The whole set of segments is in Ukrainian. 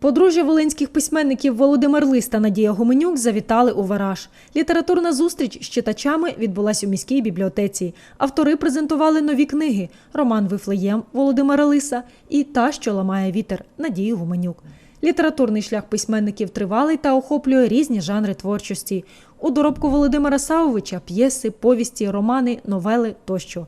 Подружжя волинських письменників Володимир Лис та Надія Гуменюк завітали у Вараж. Літературна зустріч з читачами відбулась у міській бібліотеці. Автори презентували нові книги: роман Вифлеєм Володимира Лиса і Та, що ламає вітер Надії Гуменюк. Літературний шлях письменників тривалий та охоплює різні жанри творчості. У доробку Володимира Савовича п'єси, повісті, романи, новели тощо.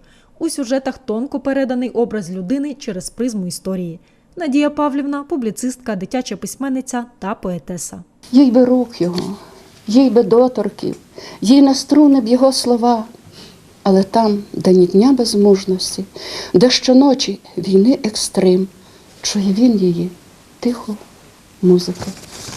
У сюжетах тонко переданий образ людини через призму історії. Надія Павлівна, публіцистка, дитяча письменниця та поетеса. їй би рук його, їй би доторків, їй на струни б його слова. Але там, де ні дня безмужності, де щоночі війни екстрим, чує він її тихо, музика,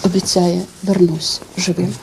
обіцяє вернусь живим.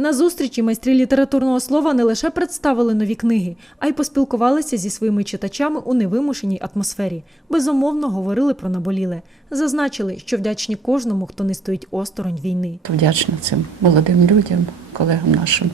На зустрічі майстрі літературного слова не лише представили нові книги, а й поспілкувалися зі своїми читачами у невимушеній атмосфері. Безумовно, говорили про наболіле. Зазначили, що вдячні кожному, хто не стоїть осторонь війни. Вдячна цим молодим людям, колегам нашим,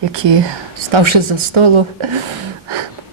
які, ставши за столу,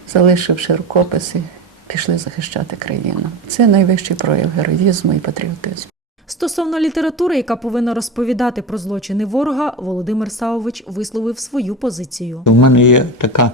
залишивши рукописи, пішли захищати країну. Це найвищий прояв героїзму і патріотизму. Стосовно літератури, яка повинна розповідати про злочини ворога, Володимир Савович висловив свою позицію. У мене є така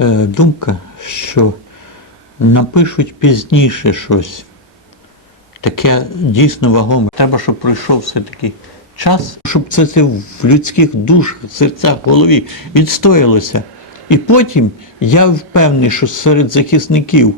е, думка, що напишуть пізніше щось, таке дійсно вагоме. Треба, щоб пройшов все-таки час, щоб це, в людських душах, серцях, голові відстоялося. І потім я впевнений, що серед захисників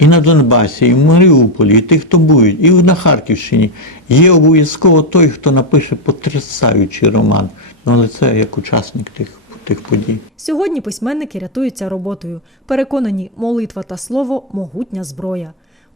і на Донбасі, і в Маріуполі, і тих, хто будуть, і на Харківщині, є обов'язково той, хто напише потрясаючий роман. Ну, але це як учасник тих, тих подій. Сьогодні письменники рятуються роботою. Переконані, молитва та слово могутня зброя.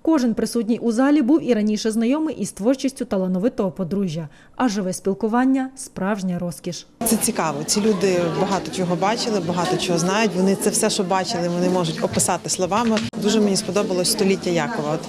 Кожен присутній у залі був і раніше знайомий із творчістю талановитого подружжя, а живе спілкування справжня розкіш. Це цікаво. Ці люди багато чого бачили, багато чого знають. Вони це все, що бачили, вони можуть описати словами. Дуже мені сподобалось століття Якова. От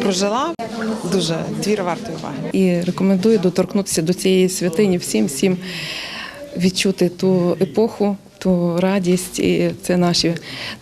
прожила дуже твір вартої уваги. І рекомендую доторкнутися до цієї святині всім, всім відчути ту епоху, ту радість. І це наші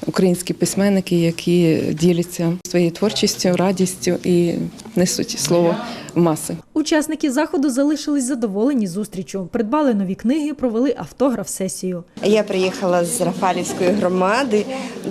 українські письменники, які діляться своєю творчістю, радістю і несуть слово в маси. Учасники заходу залишились задоволені зустрічю, придбали нові книги, провели автограф-сесію. Я приїхала з Рафалівської громади,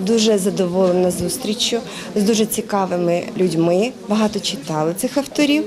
дуже задоволена зустріччю з дуже цікавими людьми. Багато читали цих авторів.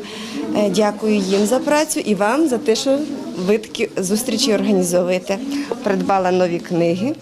Е, Дякую їм за працю і вам за те, що ви такі зустрічі організовуєте. Придбала нові книги.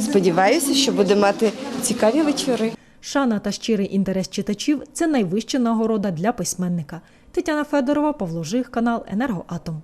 Сподіваюся, що буде мати цікаві вечори. Шана та щирий інтерес читачів це найвища нагорода для письменника. Тетяна Федорова, Павло Жих, канал Енергоатом.